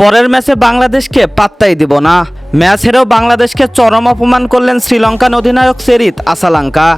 পরের ম্যাচে বাংলাদেশকে পাত্তাই দিব না। ম্যাচ হেরেও বাংলাদেশকে চরম অপমান করলেন শ্রীলঙ্কান অধিনায়ক সেরিত আসালাঙ্কা।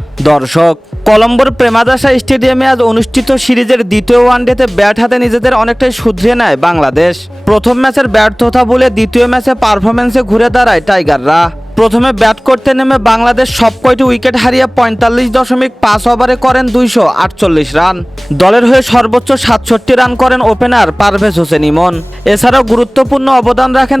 দর্শক, কলম্বোর প্রেমাদাসা স্টেডিয়ামে আজ অনুষ্ঠিত সিরিজের দ্বিতীয় ওয়ানডেতে ব্যাট হাতে নিজেদের অনেকটাই শুধরিয়ে নেয় বাংলাদেশ। প্রথম ম্যাচের ব্যর্থতা বলে দ্বিতীয় ম্যাচে পারফরমেন্সে ঘুরে দাঁড়ায় টাইগাররা। প্রথমে ব্যাট করতে নেমে বাংলাদেশ সব কয়টি উইকেট হারিয়ে পঁয়তাল্লিশ দশমিক পাঁচ ওভারে করেন দুইশো আটচল্লিশ রান। দলের হয়ে সর্বোচ্চ সাতষট্টি রান করেন ওপেনার পারভেজ হোসেন ইমন। এছাড়াও গুরুত্বপূর্ণ অবদান রাখেন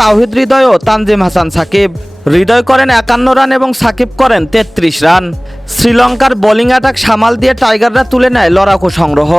তাওহিদ হৃদয় ও তানজিম হাসান সাকিব। হৃদয় করেন একান্ন রান এবং সাকিব করেন তেত্রিশ রান। শ্রীলঙ্কার বোলিং অ্যাটাক সামাল দিয়ে টাইগাররা তুলে নেয় লড়াকু সংগ্রহ।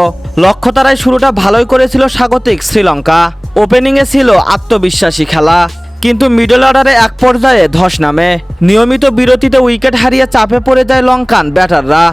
লক্ষ্য তারাই শুরুটা ভালোই করেছিল স্বাগতিক শ্রীলঙ্কা। ওপেনিংয়ে ছিল আত্মবিশ্বাসী খেলা। কিন্তু মিডল অর্ডারে এক পর্যায়ে ধস নামে। নিয়মিত বিরতিতে উইকেট হারিয়ে চাপে পড়ে যায় লঙ্কান ব্যাটাররা।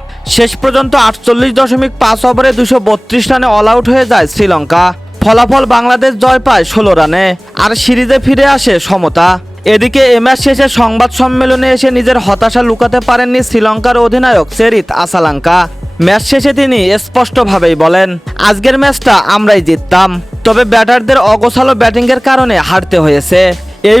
শেষ পর্যন্ত আটচল্লিশ দশমিক পাঁচ ওভারে দুশো বত্রিশ রানে অল আউট হয়ে যায় শ্রীলঙ্কা। ফলাফল বাংলাদেশ জয় পায় ষোলো রানে। আর সিরিজে ফিরে আসে সমতা। এদিকে এ ম্যাচ শেষে সংবাদ সম্মেলনে এসে নিজের হতাশা লুকাতে পারেননি শ্রীলঙ্কার অধিনায়ক সেরিত আসালাঙ্কা। ম্যাচ শেষে তিনি স্পষ্টভাবেই বলেন, আজকের ম্যাচটা আমরাই জিততাম। তবে ব্যাটারদের অগোছালো ব্যাটিংয়ের কারণে হারতে হয়েছে। এই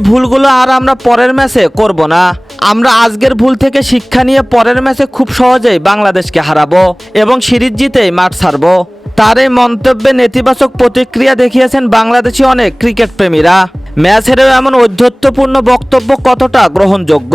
ভুলগুলো আর আমরা পরের ম্যাচে করব না। আমরা আজকের ভুল থেকে শিক্ষা নিয়ে পরের ম্যাচে খুব সহজেই বাংলাদেশকে হারাবো এবং সিরিজ জিতেই মাঠ ছাড়বো। তার এই মন্তব্যে নেতিবাচক প্রতিক্রিয়া দেখিয়েছেন বাংলাদেশি অনেক ক্রিকেট প্রেমীরা। ম্যাচ হেরেও এমন ঔদ্ধত্যপূর্ণ বক্তব্য কতটা গ্রহণযোগ্য?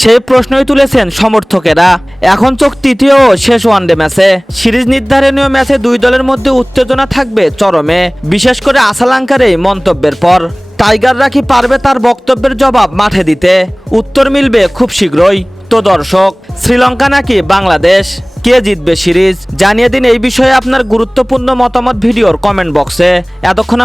সেই প্রশ্নই তুলেছেন সমর্থকেরা। এখন চোখ তৃতীয় ও শেষ ওয়ানডে ম্যাচে। সিরিজ নির্ধারণীয় ম্যাচে দুই দলের মধ্যে উত্তেজনা থাকবে চরমে। বিশেষ করে আসালাঙ্কার এই মন্তব্যের পর। টাইগাররা কি পারবে তার বক্তব্যের জবাব মাঠে দিতে? উত্তর মিলবে খুব শীঘ্রই। তো দর্শক, শ্রীলঙ্কা নাকি বাংলাদেশ? কে জিতবে সিরিজ? জানিয়ে দিন এই বিষয়ে আপনার গুরুত্বপূর্ণ মতামত ভিডিওর কমেন্ট বক্সে। এতক্ষণ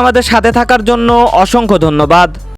আমাদের সাথে থাকার জন্য অসংখ্য ধন্যবাদ।